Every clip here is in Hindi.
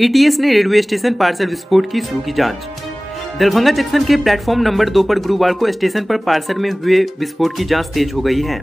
एटीएस ने रेलवे स्टेशन पार्सल विस्फोट की शुरू की जाँच। दरभंगा जंक्शन के प्लेटफॉर्म नंबर दो पर गुरुवार को स्टेशन पर पार्सल में हुए विस्फोट की जाँच तेज हो गई है।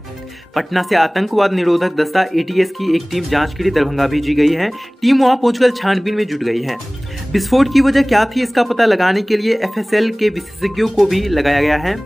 पटना से आतंकवाद निरोधक दस्ता एटीएस की एक टीम जाँच के लिए दरभंगा भेजी गई है। टीम वहाँ पहुंचकर छानबीन में जुट गई है। विस्फोट की वजह क्या थी इसका पता लगाने के लिए एफएसएल के विशेषज्ञों को भी लगाया गया है।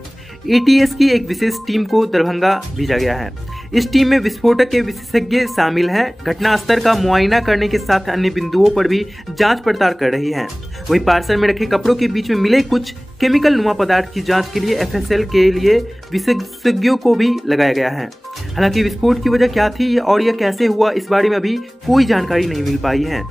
एटीएस की एक विशेष टीम को दरभंगा भेजा गया है। इस टीम में विस्फोटक के विशेषज्ञ शामिल हैं। घटना स्तर का मुआयना करने के साथ अन्य बिंदुओं पर भी जाँच पड़ताल कर रही है। वही पार्सल में रखे कपड़ों के बीच में मिले कुछ केमिकल नुमा पदार्थ की जाँच के लिए एफएसएल के लिए विशेषज्ञों को भी लगाया गया है। हालाँकि विस्फोट की वजह क्या थी और यह कैसे हुआ, इस बारे में अभी कोई जानकारी नहीं मिल पाई है।